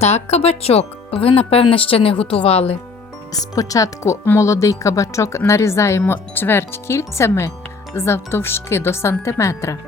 Так, кабачок, ви напевне ще не готували. Спочатку молодий кабачок нарізаємо чверть кільцями завтовшки до сантиметра.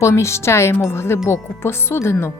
Поміщаємо в глибоку посудину,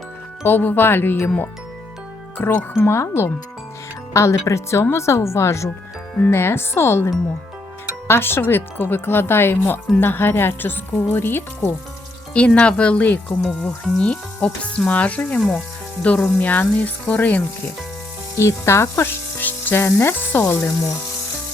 обвалюємо крохмалом, але при цьому зауважу, не солимо, а швидко викладаємо на гарячу сковорідку і на великому вогні обсмажуємо до рум'яної скоринки. І також ще не солимо.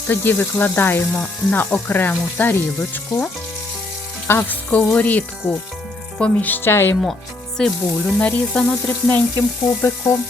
Тоді викладаємо на окрему тарілочку, а в сковорідку поміщаємо цибулю, нарізану дрібненьким кубиком,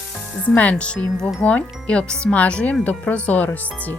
зменшуємо вогонь і обсмажуємо до прозорості.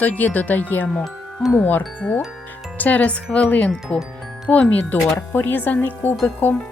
Тоді додаємо моркву, через хвилинку помідор, порізаний кубиком,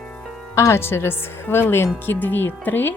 а через хвилинки 2-3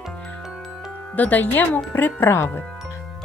додаємо приправи.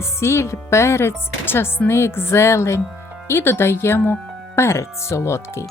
Сіль, перець, часник, зелень і додаємо перець солодкий.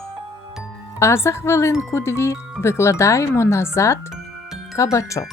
А за хвилинку-дві викладаємо назад кабачок.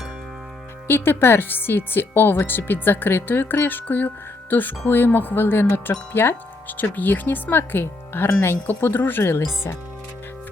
І тепер всі ці овочі під закритою кришкою тушкуємо хвилиночок 5, щоб їхні смаки гарненько подружилися.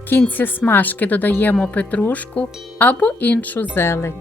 Кінці смажки додаємо петрушку або іншу зелень.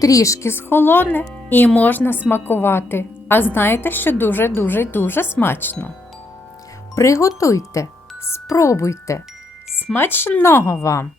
Трішки схолоне і можна смакувати. А знаєте, що дуже-дуже дуже смачно. Приготуйте, спробуйте. Смачного вам!